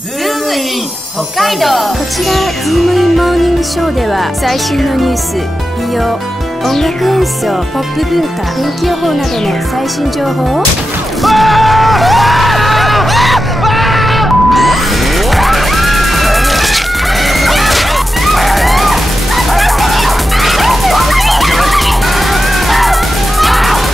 ズームイン北海道。こちらズームインモーニングショーでは最新のニュース美容音楽演奏ポップ文化天気予報などの最新情報を。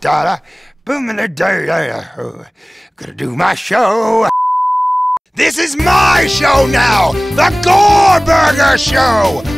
Da da boom da da da gonna do my show. This is my show now. The Gorburger show.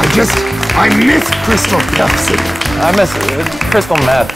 I just i miss crystal pepsi. I miss it. Crystal meth.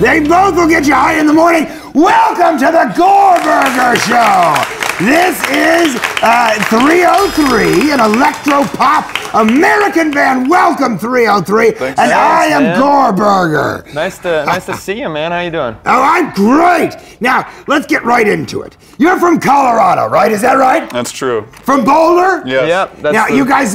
they both will get you high in the morning. Welcome to the Gorburger show. This is uh, 3OH!3, an electro pop American band. Welcome 3OH!3, Thanks. and I am man. Gorburger. Nice to nice to see you, man. How you doing? Oh, I'm great. Now let's get right into it. You're from Colorado, right? Is that right? That's true. From Boulder? Yes. Yep. That's Now you guys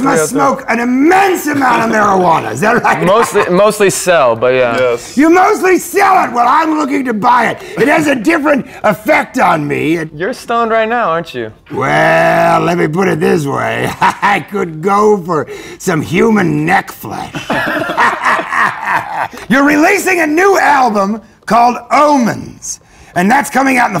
must smoke an immense amount of marijuana. Is that right? Mostly mostly sell, but yeah. Yes. You mostly sell it. Well, I'm looking to buy it. It has a different effect on me. You're stoned right now, aren't you? Well, let me put it this way. I could go for some human neck flesh. You're releasing a new album called Omens, and that's coming out in the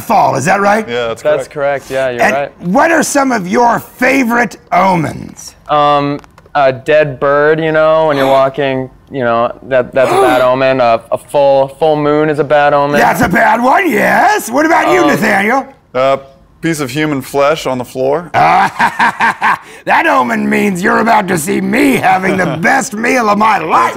fall. Is that right? Yeah, that's, That's correct. correct. Yeah, you're And right. what are some of your favorite omens? Um, a dead bird, you know, when you're walking, you know, that that's a bad omen. A, a full full moon is a bad omen. That's a bad one, yes. What about you, Um, Nathaniel? Uh, piece of human flesh on the floor. That omen means you're about to see me having the best meal of my life. That's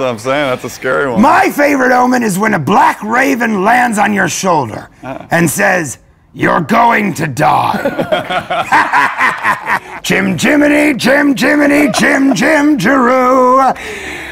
what I'm saying. That's a scary one. My favorite omen is when a black raven lands on your shoulder uh. and says, You're going to die. chim chimney, chim chimney, chim chim chiroo.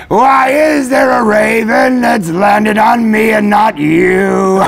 Why is there a raven that's landed on me and not you?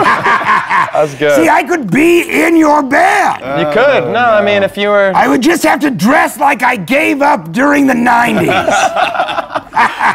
That's good. See, I could be in your band. you could. No, I mean, if you were. I would just have to dress like I gave up during the 90s.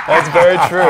That's very true.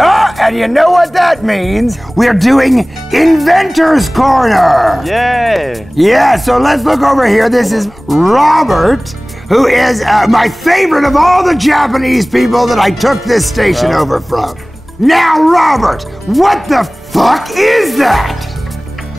Ah, and you know what that means? We're doing Inventor's Corner. Yay! Yeah, so let's look over here. This is Robert, who is uh, my favorite of all the Japanese people that I took this station over from. Now, Robert, what the fuck is that?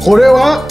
これは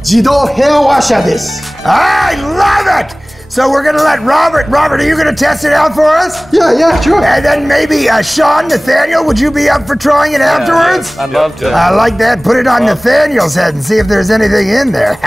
自動ヘアワッシャーです I love it! So we're gonna let Robert. Robert, are you gonna test it out for us? Yeah, yeah, sure. And then maybe uh, Sean, Nathaniel, would you be up for trying it afterwards? I'd love to. I like that. Put it on Nathaniel's head and see if there's anything in there.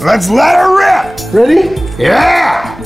Let's let her rip. Ready? Yeah.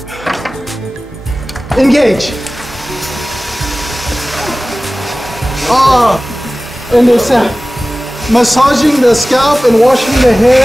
Engage. Ah, and it's uh, massaging the scalp and washing the hair.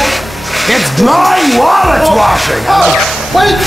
It's drying while it's oh. washing. Oh, wait.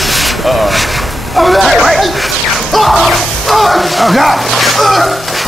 Oh, Wait, wait. Oh God.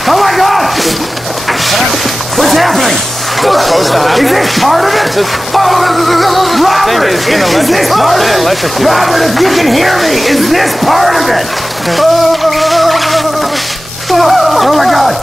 Oh my God. What's happening? Is this part of it? Robert, It's is, is this part of it? Robert, if you can hear me, is this part of it? Ah. Oh my God.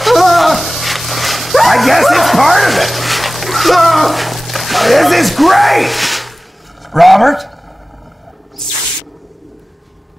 I guess it's part of it. This is great. Robert?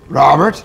Robert?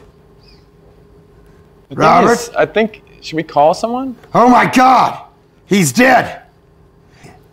I Robert? I think. Should we call someone? Oh my God. He's dead.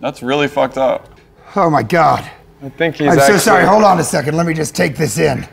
That's really fucked up. Oh my God. I think he's. I'm actually, so sorry. Hold on a second. Let me just take this in.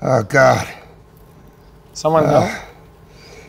Oh God. Someone. Uh,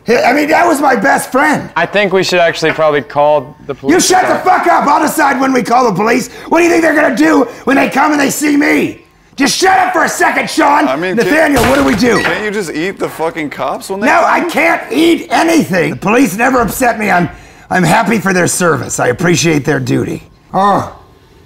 I mean, that was my best friend. I think we should actually probably call the police. You shut the fuck up. I'll decide when we call the police. What do you think they're gonna do when they come and they see me? Just shut up for a second, Sean. I mean, Nathaniel, what do we do? Can't you just eat the fucking cops when they No, come? I can't eat anything. The police never upset me. I'm, I'm happy for their service. I appreciate their duty. Oh,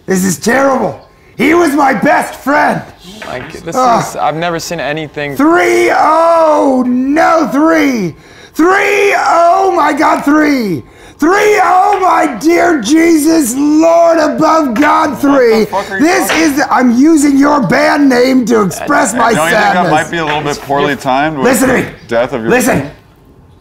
this is terrible. He was my best friend. Like, this Ah. is. I've never seen anything. Three, oh, no, three. Three, oh my God, three. Three, oh my dear Jesus, Lord above God, three. fuck are you This talking- is, the, I'm using your band name to express my Don't you think that might be a little bit poorly timed with Listen to me. death of your Listen,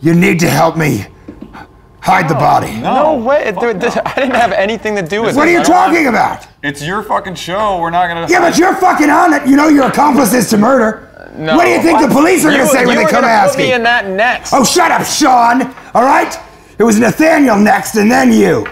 you need to help me hide the body. No way. Dude, this- I didn't have anything to do with it. What are you I talking about? It's your fucking show. We're not gonna. Yeah, but you're fucking on it. You know your accomplice is to murder. No. what do you think the police are going to say when you they were come gonna ask put me me? in that next. Oh, shut up, Sean. All right? It was Nathaniel next, and then you.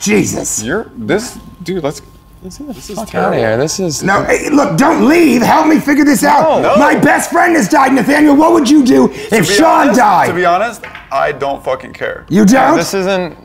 Jesus. You're this dude. Let's. This is Fuck out terrible. of here. This is. No, hey, look, don't leave. Help me figure this out. No. My best friend has died, Nathaniel. What would you do if Sean honest- died? To be honest, I don't fucking care. you don't? This isn't.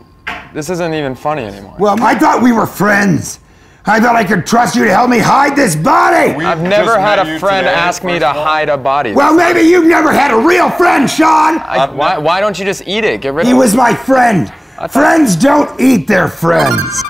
This isn't even funny anymore. well, I thought we were friends. I thought I could trust you to help me hide this body. We I've never had a friend today, ask me to all. hide a body. well, maybe you've never had a real friend, Sean. I- why, why don't you just eat it? Get rid He of it. He was my friend. Friends don't eat their friends.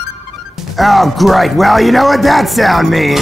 Oh, great. Well, you know what that sound means?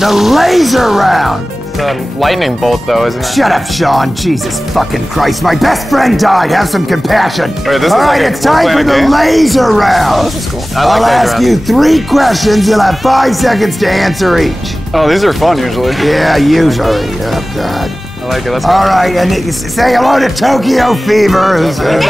The laser round. The lightning bolt, though, isn't it? Shut up, Sean. Jesus fucking Christ. My best friend died. Have some compassion. Wait, All right, like it's time for the game. laser round. Oh, this is cool. I will like ask round. you three questions. You'll have five seconds to answer each. Oh, these are fun, usually. Yeah, usually. Oh, God. I like it. Let's go. All right, and say hello to Tokyo Fever. Who's uh,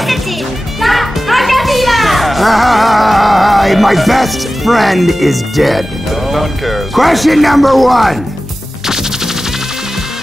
ah, my best friend is dead. No one cares. Question number one.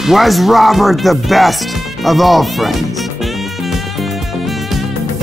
Was Robert the best of all friends?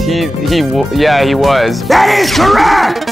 He, he, yeah, he was. That is correct!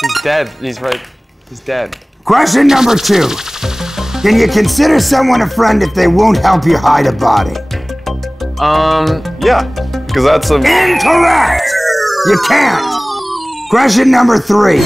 He's dead. He's right. He's dead. Question number two Can you consider someone a friend if they won't help you hide a body? Um, Yeah, because that's a. Incorrect! You can't. Question number three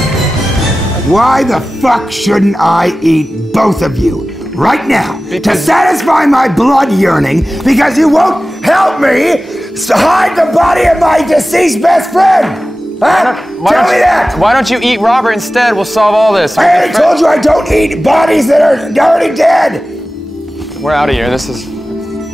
Why the fuck shouldn't I eat both of you right now to satisfy my blood yearning because you won't help me hide the body of my deceased best friend? Huh? Tell me that! Why don't you eat Robert instead? We'll solve all this. I already told you I don't eat bodies that are already dead! We're out of here. This is.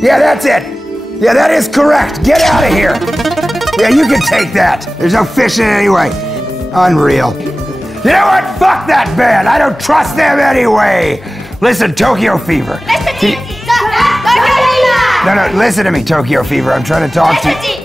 Yeah, that's it. Yeah, that is correct. Get out of here. Yeah, you can take that. There's no fish in it anyway. Unreal. You know what? Fuck that band. I don't trust them anyway. Listen, Tokyo Fever. Listen to No, no, listen to me, Tokyo Fever. I'm trying to talk to you.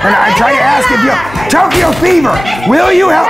And I'm trying to ask if you Tokyo Fever. Will you help?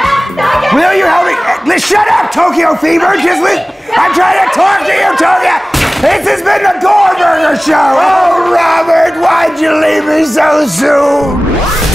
Will you help me? Let's shut up, Tokyo Fever. Just listen. I'm trying to talk to you, Tokyo. This has been the Gorburger Show. Oh, Robert, why'd you leave me so soon?